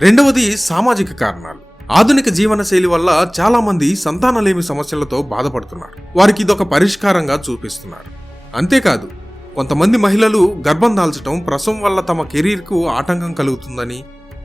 రెండవది సామాజిక కారణాలు. ఆధునిక జీవనశైలి వల్ల చాలా మంది సంతానలేమి సమస్యలతో బాధపడుతున్నారు. వారికి ఇదొక పరిష్కారంగా చూపిస్తున్నారు. అంతేకాదు కొంతమంది మహిళలు గర్భం దాల్చడం ప్రసవం వల్ల తమ కెరీర్కు ఆటంకం కలుగుతుందని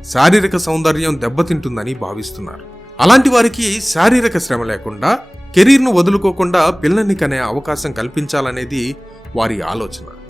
శారీరక సౌందర్యం దెబ్బతింటుందని భావిస్తున్నారు. అలాంటి వారికి శారీరక శ్రమ లేకుండా కెరీర్ను వదులుకోకుండా పిల్లల్ని కనే అవకాశం కల్పించాలనేది వారి ఆలోచన.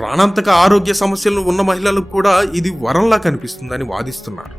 ప్రాణాంతక ఆరోగ్య సమస్యలు ఉన్న మహిళలకు కూడా ఇది వరంలా కనిపిస్తుందని వాదిస్తున్నారు.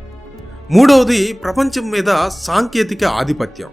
మూడవది ప్రపంచం మీద సాంకేతిక ఆధిపత్యం.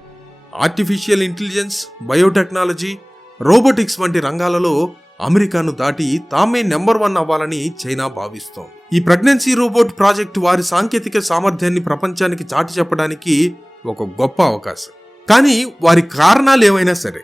ఆర్టిఫిషియల్ ఇంటెలిజెన్స్ బయోటెక్నాలజీ రోబోటిక్స్ వంటి రంగాలలో అమెరికాను దాటి తామే నెంబర్ వన్ అవ్వాలని చైనా భావిస్తోంది. ఈ ప్రెగ్నెన్సీ రోబోట్ ప్రాజెక్ట్ వారి సాంకేతిక సామర్థ్యాన్ని ప్రపంచానికి చాటి చెప్పడానికి ఒక గొప్ప అవకాశం. కానీ వారి కారణాలు ఏవైనా సరే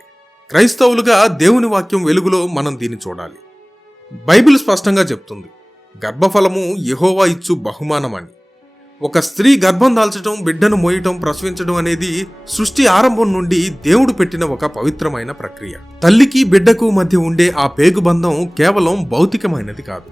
క్రైస్తవులుగా దేవుని వాక్యం వెలుగులో మనం దీన్ని చూడాలి. బైబిల్ స్పష్టంగా చెప్తుంది గర్భఫలము యహోవా ఇచ్చు బహుమానమని. ఒక స్త్రీ గర్భం దాల్చడం బిడ్డను మోయటం ప్రసవించడం అనేది సృష్టి ఆరంభం నుండి దేవుడు పెట్టిన ఒక పవిత్రమైన ప్రక్రియ. తల్లికి బిడ్డకు మధ్య ఉండే ఆ పేగుబంధం కేవలం భౌతికమైనది కాదు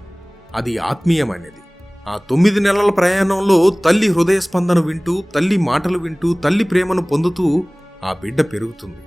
అది ఆత్మీయమైనది. ఆ తొమ్మిది నెలల ప్రయాణంలో తల్లి హృదయ స్పందన వింటూ తల్లి మాటలు వింటూ తల్లి ప్రేమను పొందుతూ ఆ బిడ్డ పెరుగుతుంది.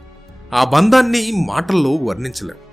ఆ బంధాన్ని మాటల్లో వర్ణించలేం.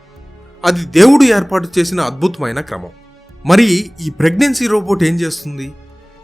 అది దేవుడు ఏర్పాటు చేసిన అద్భుతమైన క్రమం. మరి ఈ ప్రెగ్నెన్సీ రోబోట్ ఏం చేస్తుంది?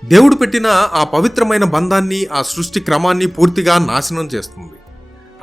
దేవుడు పెట్టిన ఆ పవిత్రమైన బంధాన్ని ఆ సృష్టి క్రమాన్ని పూర్తిగా నాశనం చేస్తుంది.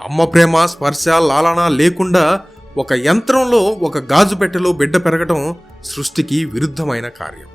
అమ్మ ప్రేమ స్పర్శ లాలన లేకుండా ఒక యంత్రంలో ఒక గాజు పెట్టెలో బిడ్డ పెరగటం సృష్టికి విరుద్ధమైన కార్యం.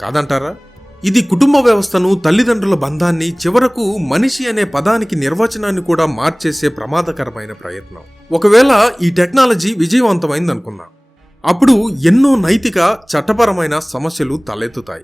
కాదంటారా? ఇది కుటుంబ వ్యవస్థను తల్లిదండ్రుల బంధాన్ని చివరకు మనిషి అనే పదానికి నిర్వచనాన్ని కూడా మార్చేసే ప్రమాదకరమైన ప్రయత్నం. ఒకవేళ ఈ టెక్నాలజీ విజయవంతమైంది అనుకున్నా అప్పుడు ఎన్నో నైతిక చట్టపరమైన సమస్యలు తలెత్తుతాయి.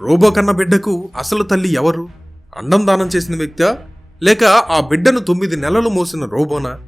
రోబో కన్న బిడ్డకు అసలు తల్లి ఎవరు? అండం దానం చేసిన వ్యక్తా? లేక ఆ బిడ్డను తొమ్మిది నెలలు మోసిన రోబోనా?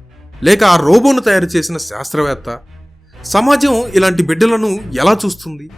లేక ఆ రోబోను తయారు చేసిన శాస్త్రవేత్త? సమాజం ఇలాంటి బిడ్డలను ఎలా చూస్తుంది?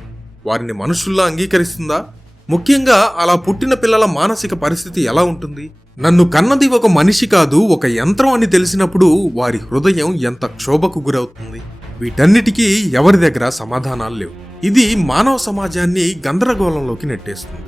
వారిని మనుషుల్లా అంగీకరిస్తుందా? ముఖ్యంగా అలా పుట్టిన పిల్లల మానసిక పరిస్థితి ఎలా ఉంటుంది? నన్ను కన్నది ఒక మనిషి కాదు ఒక యంత్రం అని తెలిసినప్పుడు వారి హృదయం ఎంత క్షోభకు గురవుతుంది? వీటన్నిటికీ ఎవరి దగ్గర సమాధానాలు లేవు. ఇది మానవ సమాజాన్ని గందరగోళంలోకి నెట్టేస్తుంది.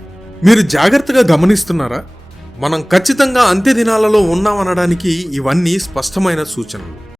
మీరు జాగ్రత్తగా గమనిస్తున్నారా? మనం ఖచ్చితంగా అంత్య దినాలలో ఉన్నామనడానికి ఇవన్నీ స్పష్టమైన సూచనలు.